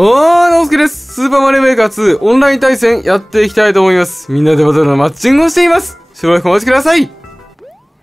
ー、のすけです。スーパーマリオメーカー2オンライン対戦やっていきたいと思います。みんなでバトルのマッチングをしています？しばらくお待ちください。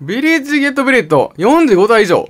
ビレッジゲットブレッド45体以上。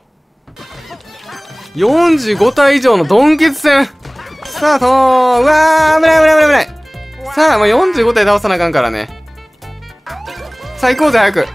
45体以上のドンケツ戦。スタートうわー、危ない危ない危ない危ない。さあ、まあ、45体倒さなあかんからね。さあ、行こうぜ、早く。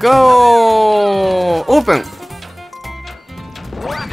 ゴーオープン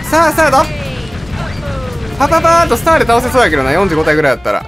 さあ、スタートパパパーっとスターで倒せそうやけどな45体ぐらいだったら。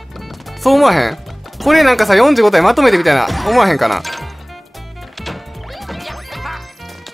そう思わへん？これなんかさ45体まとめてみたいな思わへんかな？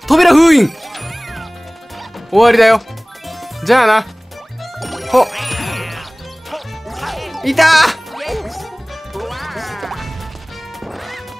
扉封印！終わりだよ。じゃあな。ほ。っいた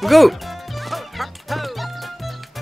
ー！ゴー！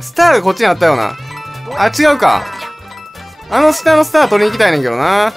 スターがこっちにあったよな。あ違うか。あの下のスター取りに行きたいねんけどな。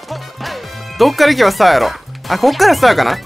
どっから行けばスターやろ？あこっからスターかな？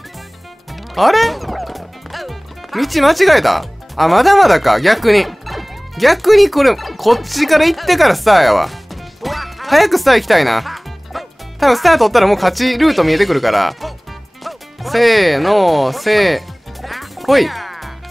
あれ？道間違えた？あまだまだか。逆に。逆にこれこっちから行ってからスターやわ。早くスター行きたいな。多分スター取ったらもう勝ちルート見えてくるから。せーのせー。ほい。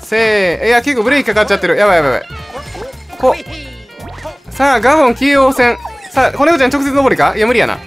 せー。いや結構ブレーキかかっちゃってる。やばいやばいやばい。さあガボン京王線さあ子猫ちゃん直接登りか？いや無理やな。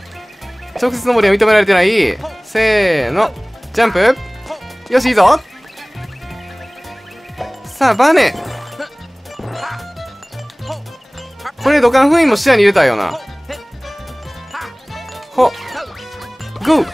直接登りは認められてない。せーの。ジャンプ。よしいいぞ。さあバネ。これ土管封印も視野に入れたよな。ほ。ゴー。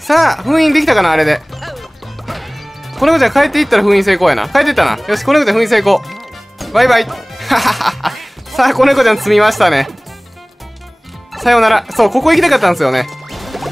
さあ封印できたかなあれで。この子ちゃん帰っていったら封印成功やな。帰っていったな。よしこの子ちゃん封印成功。バイバイ。さあこの子ちゃん積みましたね。さようなら。そうここ行きたかったんですよね。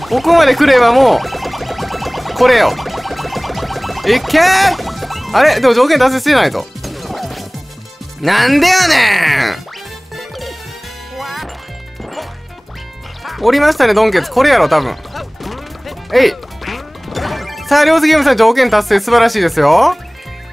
ここまで来ればもうこれよ。いけあれ？でも条件達成してないと。なんでやねん！降りましたねドンケツ。これやろ多分。えい！さあ両関ゲームさん条件達成素晴らしいですよ。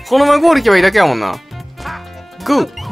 このままゴール行けばいいだけやもんな。グー！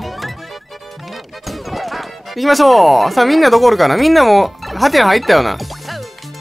行きましょう。さあみんなどこおるかな？みんなもハテナ入ったよな。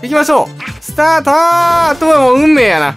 行きましょう。スタートあとはもう運命やな。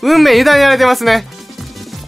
運命委ねられてますね。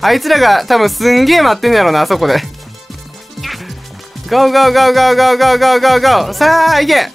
あいつらが多分すんげえ待ってんやろなあそこで。ゴーゴーゴーゴーゴーゴーゴーゴー。ゴーさあ行け。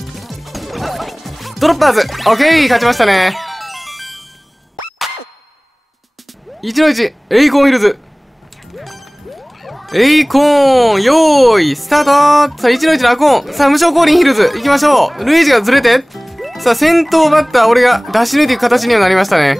ドロッパーズ。オッケー勝ちましたね。1の1エイコンヒルズ。エイコーンよーいスタート。さあ1の1のアコーンさあ無償降臨ヒルズ行きましょう。ルイージがずれて。さあ先頭バッター俺が出し抜いていく形にはなりましたね。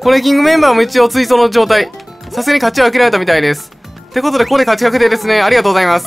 コレキングメンバーも一応追走の状態。さすがに勝ちは受けられたみたいです。ってことでここで勝ち確定ですね。ありがとうございます。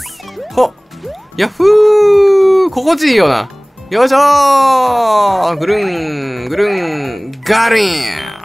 ほ。ヤッフー。心地いいよな。よいしょー。ぐるんぐるんガリン。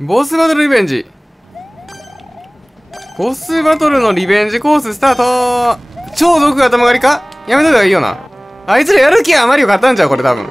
ボスバトルリベンジ。ボスバトルのリベンジコーススタート。超毒頭狩りか？やめといた方がいいよな。あいつらやる気はマリオ勝ったんちゃうこれ多分。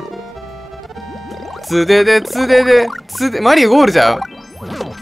つででつででつでマリオゴールちゃう？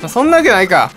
まそんなわけないか。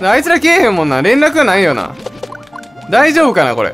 あいつらけえへんもんな。連絡がないよな。大丈夫かなこれ。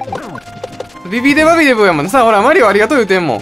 ビビデバビデブやもんな。さあほらマリオありがとう言うてんもん。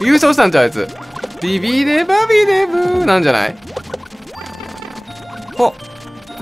優勝したんちゃうあいつ。ビビデバビデブなんじゃない？ほ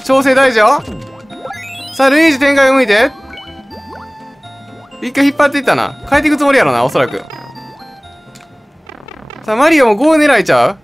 調整大事よ。さあルイージ展開を向いて。一回引っ張っていったな。変えていくつもりやろなおそらく。さあマリオも5狙いちゃう。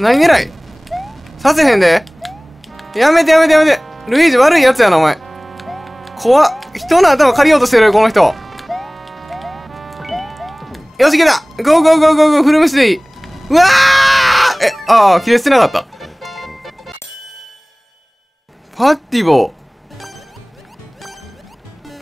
何狙い？させへんで。やめてやめてやめて。ルイージ悪いやつやなお前。怖っ。人の頭借りようとしてるこの人。よしいけた。ゴーゴーゴーゴーゴーフルムシでいい。うわー！えああ切れ捨てなかった。パッティボー。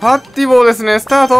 パッティボーですね。スタート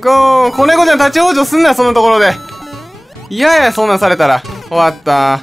ゴー。子猫ちゃん立ち往生すんなそんなところで。嫌やそんなんされたら。終わった。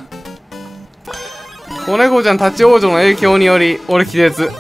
子猫ちゃん立ち往生の影響により俺気絶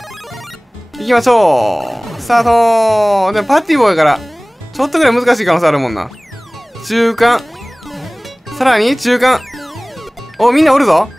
行きましょう。スタートでもパッティボーやからちょっとぐらい難しい可能性あるもんな。中間。さらに中間。おみんなおるぞ。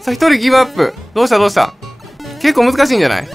さあ一人ギブアップ。どうしたどうした？結構難しいんじゃない？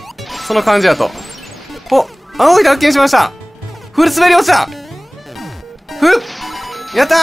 その感じだと。お青いで発見しました。フル滑り落ちた。ふっ。やったー。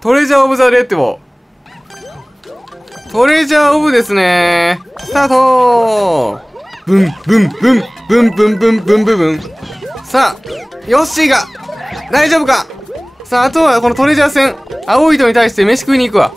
トレジャーオブザレッドボトレジャーオブですね。スタートブンブンブンブンブンブンブンブンブン。さあヨッシーが大丈夫か？さああとはこのトレジャー戦。青い人に対して飯食いに行くわ。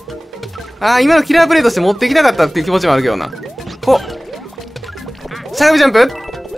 あー今のキラープレイとして持っていきたかったっていう気持ちもあるけどな。ほっ。シャープジャンプ。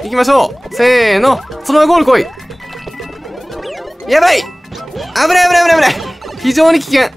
行きましょう。せーの。そのままゴール来い。やばい。危ない危ない危ない危ない。非常に危険。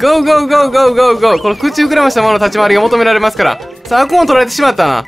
ゴーゴーゴーゴーゴーゴー。この口膨らましたものの立ち回りが求められますから。さあ Acorn 取られてしまったな。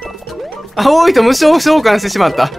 青いと無償召喚してしまった。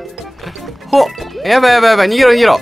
ほやばいやばいやばい。逃げろ逃げろ。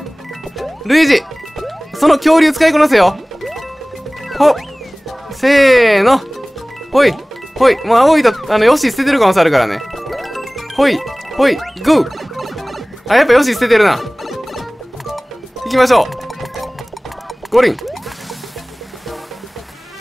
ルイージその恐竜使いこなせよ。ほせーの。ほいほいもう青いとあのヨッシー捨ててる可能性あるからね。ほいほいゴー。あやっぱヨッシー捨ててるな。行きましょう。五輪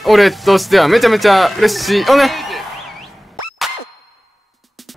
俺としてはめちゃめちゃ嬉しい。おね。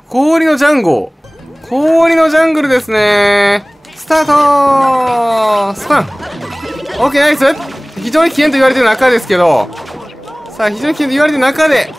氷のジャンゴ。氷のジャングルですねスタートスパン。オッケーナイス。非常に危険と言われてる中ですけど。さあ非常に危険と言われてる中で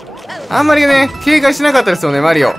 あんまりね警戒しなかったですよねマリオ。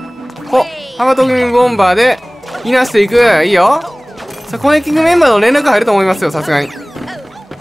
ほハマトグミボンバーでいなしていく。いいよ。さあコネキングメンバーの連絡入ると思いますよさすがに。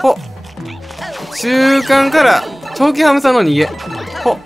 ほ中間から長期ハムさんの逃げ。ほ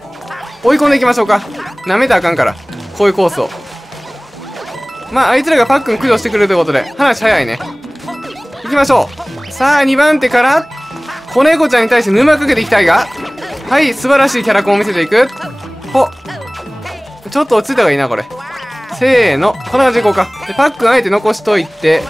追い込んでいきましょうか。なめたらあかんから。こういうコースを。まああいつらがパックン駆除してくれるということで話早いね。行きましょう。さあ2番手から子猫ちゃんに対して沼かけていきたいがはい素晴らしいキャラコンを見せていく。ほちょっと落ち着いた方がいいなこれ。せーの。こんな感じでいこうか。でパックンあえて残しといて。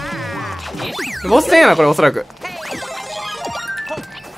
ボス戦やなこれおそらく。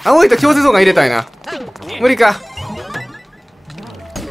青いと強制相関入れたいな。無理か。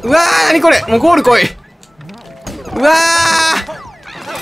うわー何これ。もうゴール来い。うわ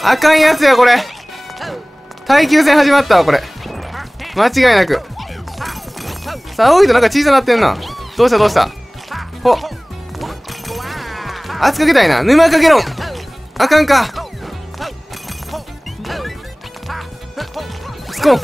あかんやつやこれ。耐久戦始まったわこれ。間違いなく。さあ青いとなんか小さなってんな。どうしたどうした？ほ。っ圧かけたいな。沼かけろん。あかんか。スコン。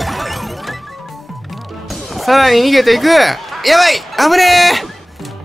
さらに逃げていく。やばい。危ねえ。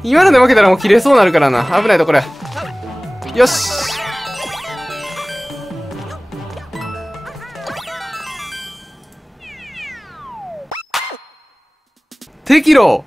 今ので負けたらもう切れそうになるからな。危ないとこれよし。適量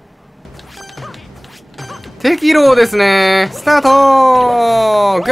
適量ですね。スタート。ゴ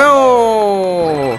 ー。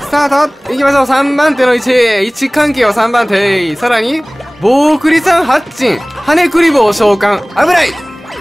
スタート。いきましょう。3番手の1位1関係は3番手。さらに棒送りさんハッチン羽クリボー召喚。危ない。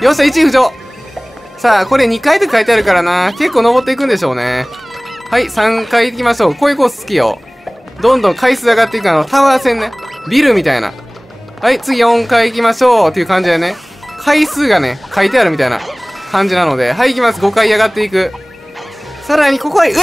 よっしゃ1位浮上。さあこれ2回って書いてあるからな。結構登っていくんでしょうね。はい3回行きましょう。こういうコース好きよ。どんどん回数上がっていくあの。タワー戦ね。ビルみたいな。はい次4回行きましょうっていう感じでね。回数がね書いてあるみたいな感じなので。はい行きます。5回上がっていく。さらにここはうえー!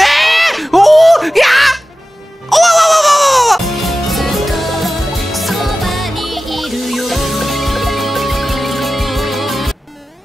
おおいやー!おわわわわわわそばにいるよ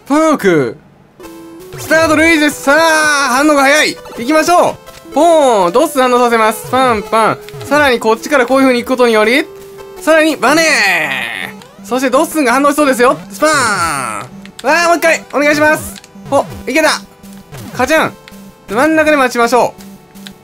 フォークスタートルイージですさあ反応が早い。行きましょう。ポーンドス反応させます。パンパン。さらにこっちからこういう風に行くことによりさらにバネー!そしてドッスンが反応しそうですよ。スパーン。わあもう一回。お願いします。おいけた。カチャン。真ん中で待ちましょ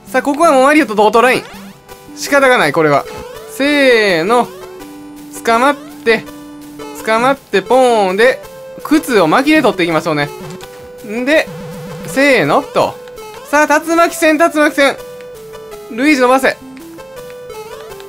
う。さあここはもうマリオと同等ライン。仕方がないこれは。せーの。捕まって。捕まってポーンで靴を巻きで取っていきましょうね。んでせーの。と。さあ竜巻戦竜巻戦ルイージ伸ばせ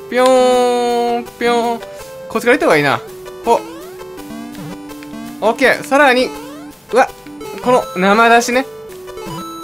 ぴょーんぴょーん。こっちから行った方がいいな。ほオッケーさらに。うわこの生出しね。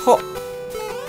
ほ。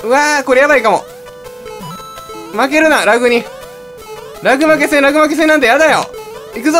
うわーこれやばいかも。負けるなラグに。ラグ負け戦ラグ負け戦なんてやだよ。行くぞ。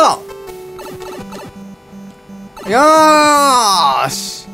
よーし。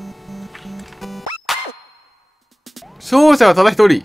勝者はただ一人。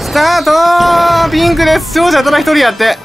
スタートピンクです。勝者はただ一人やって。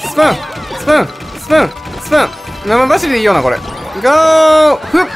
スプーンスプーン。スプーンスプーン。生走りでいいよなこれ。ゴーフッ。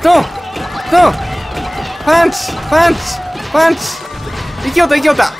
トントン。パンチパンチパンチ。生きよった生きよった。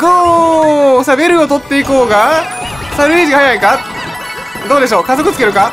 ゴー。さあベルを取っていこうが。さあルイージが速いか？どうでしょう？加速つけるか？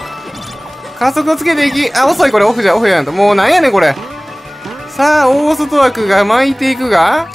加速をつけていき。あ遅いこれ。オフじゃオフやんと。もうなんやねんこれ。さあ大外枠が巻いていくが、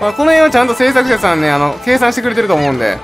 まあ、この辺はちゃんと制作者さんねあの計算してくれてると思うんで。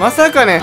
まさかね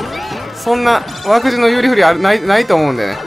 そんな枠順の有利不利あるないないと思うんでね。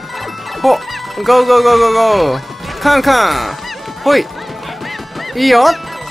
ほゴーゴーゴーゴーゴー。カンカン。ほい。いいよ。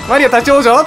マリオ立ち往生。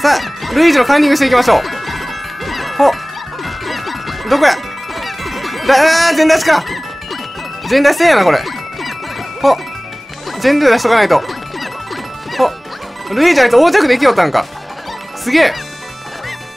さあルイージのカンニングしていきましょう。ほ。どこや？だあ全出しか全出しせんやなこれ。ほ。全部出しとかないと。ほ。ルイージあいつ横着できよったんか。すげえ。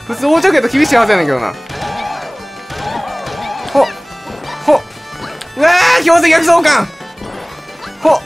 普通横着やと厳しいはずやねんけどな。ほっ。ほっ。うわー強制逆走感ほっ。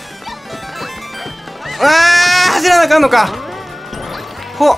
うわー走らなあかんのか。ほっ。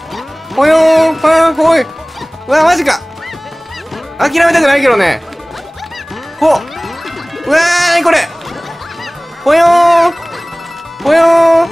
ほよーんパンほい。うわマジか。諦めたくないけどね。ほっ。うわー何これ。ほよーん。ほよーん。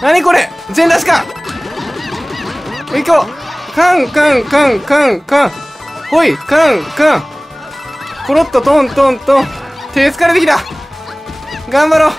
何これ。全出しか。いこう。カンカンカンカンカン。ほいカンカン。コロッとトントントン。手疲れてきた。頑張ろう。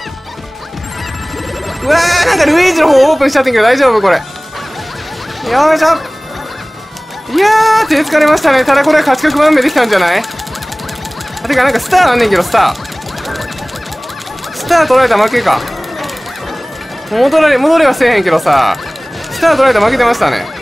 うわーなんかルイージの方オープンしちゃってんけど大丈夫？これ。よいしょ。いやー手疲れましたね。ただこれは勝ち確満目できたんじゃない？あてかなんかスターあんねんけどスター。スター取られたら負けか。戻れ戻れはせえへんけどさ。スター取られたら負けてましたね。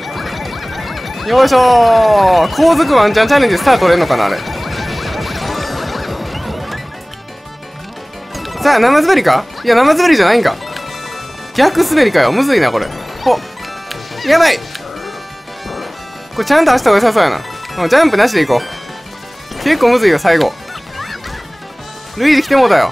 よいしょー。後続ワンチャンチャレンジスター取れんのかなあれ。さあ生滑りか？いや生滑りじゃないんか。逆滑りかよ。むずいなこれ。ほ。やばい。これちゃんと走った方が良さそうやな。ジャンプなしでいこう。結構むずいよ最後。ルイージ来てもうたよ。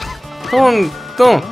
トントン。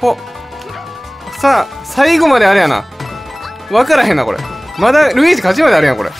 ほ。さあ最後まであれやな。分からへんなこれ。まだルイージ勝ちまであるやんこれ。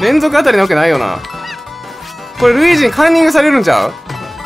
連続あたりなわけないよな。これルイージにカンニングされるんちゃう？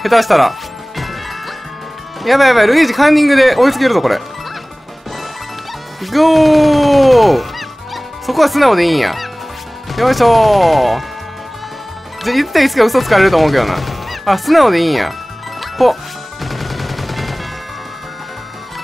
下手したら。やばいやばいルイージカンニングで追いつけるぞこれ。ゴー！そこは素直でいいんや。よいしょー。じゃ言ったらいつか嘘つかれると思うけどな。あ素直でいいんや。ほ。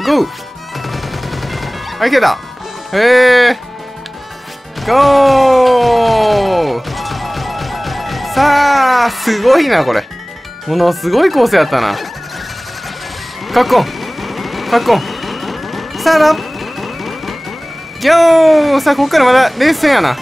ゴー。あいけたへえゴー。さあすごいなこれ。ものすごい構成やったな。カッコン。カッコン。さあなギョー。さあここからまだレース戦やな。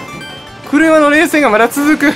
車のレース戦がまだ続く。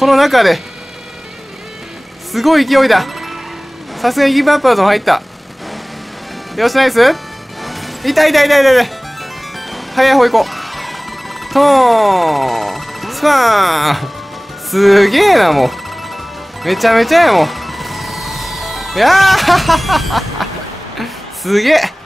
この中で。すごい勢いだ。さすがにギブアップだぞ入った。よしナイス。い痛い痛い痛い痛い。早い方行こう。トーン。スパーン。すげえなもう。めちゃめちゃやもう。いやーすげえ。